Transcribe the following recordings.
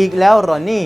อีกแล้วหรอนี่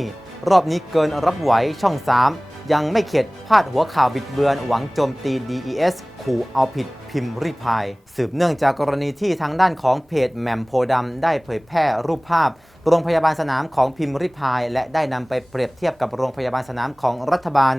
รอบนี้เกินรับไหวช่อง 3 ยังไม่เข็ดพาดหัวข่าวบิดเบือนหวังโจมตี DES ขู่เอาผิดพิมพ์ริพาย สืบเนื่องจากกรณีที่ทางด้านของเพจแหม่มโพดำได้เผยแพร่รูปภาพ โรงพยาบาลสนามของพิมพ์ริพาย และได้นำไปเปรียบเทียบกับโรงพยาบาลสนามของรัฐบาล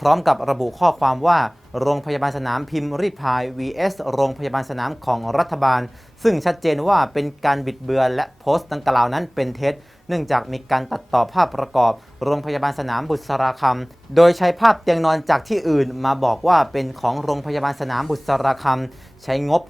พร้อมกับระบุข้อความว่า โรงพยาบาลสนามพิมพ์ริพาย vs โรงพยาบาลสนามของรัฐบาล ซึ่งชัดเจนว่าเป็นการบิดเบือนและโพสต์ดังกล่าวนั้นเป็นเท็จ เนื่องจากมีการตัดต่อภาพประกอบ โรงพยาบาลสนามบุษราคำ โดยใช้ภาพเตียงนอนจากที่อื่นมาบอกว่าเป็นของโรงพยาบาลสนามบุษราคำ ใช้งบ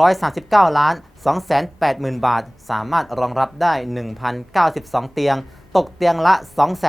239 ล้าน 280,000 บาท สามารถรองรับได้ 1,092 เตียง ตกเตียงละ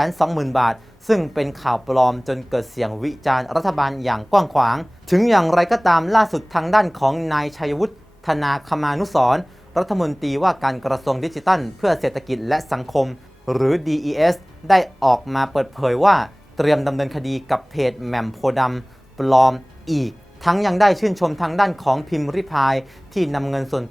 220,000 บาทซึ่งเป็นข่าวปลอมจนเกิดเสียงวิจารณ์รัฐบาลอย่างกว้างขวาง ถึงอย่างไรก็ตามล่าสุดทางด้านของนายชัยวุฒิธนาคมานุสร รัฐมนตรีว่าการกระทรวงดิจิทัล เพื่อเศรษฐกิจและสังคม หรือ DES ได้ออกมาเปิดเผยว่าเตรียมดำเนินคดีกับเพจแหม่มโพดำปลอมอีก ทั้งยังได้ชื่นชมทางด้านของพิมพ์ริพาย ที่นำเงินส่วน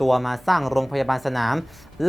ตัวมาสร้างโรงพยาบาลสนาม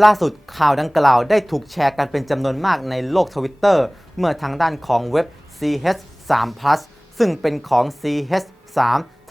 ล่าสุดข่าวดังกล่าวได้ถูกแชร์กันเป็นจำนวนมากในโลกทวิตเตอร์เมื่อทางด้านของเว็บ CH3 Plus ซึ่งเป็นของ CH3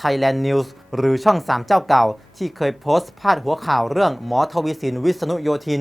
Thailand News หรือช่อง 3 เจ้าเก่า ที่เคยโพสต์พาดหัวข่าวเรื่องหมอทวีสินวิษณุโยธิน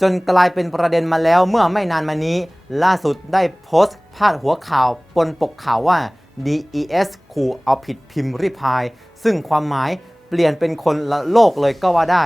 จนกลายเป็นประเด็นมาแล้วเมื่อไม่นานมานี้ ล่าสุดได้โพสต์พาดหัวข่าวปนปกข่าวว่า DES ขู่เอาผิดพิมพ์ริพาย ซึ่งความหมายเปลี่ยนเป็นคนละโลกเลยก็ว่าได้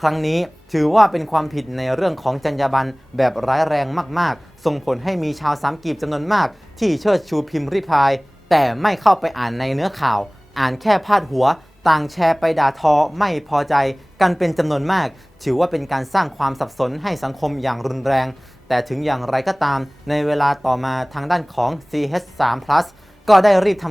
ครั้งนี้ถือว่าเป็นความผิดในเรื่องของจรรยาบรรณแบบร้ายแรงมาก ๆ ส่งผลให้มีชาวสามกีบจำนวนมาก ที่เชิดชูพิมพ์ริพาย แต่ไม่เข้าไปอ่านในเนื้อข่าว อ่านแค่พาดหัว ต่างแชร์ไปด่าทอไม่พอใจกันเป็นจำนวนมาก ถือว่าเป็นการสร้างความสับสนให้สังคมอย่างรุนแรง แต่ถึงอย่างไรก็ตาม ในเวลาต่อมาทางด้านของ CH3 Plus ก็ได้รีบท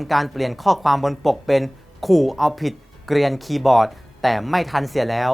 ำการเปลี่ยนข้อความบนปกเป็นขู่เอาผิดเกรียนคีย์บอร์ด แต่ไม่ทันเสียแล้ว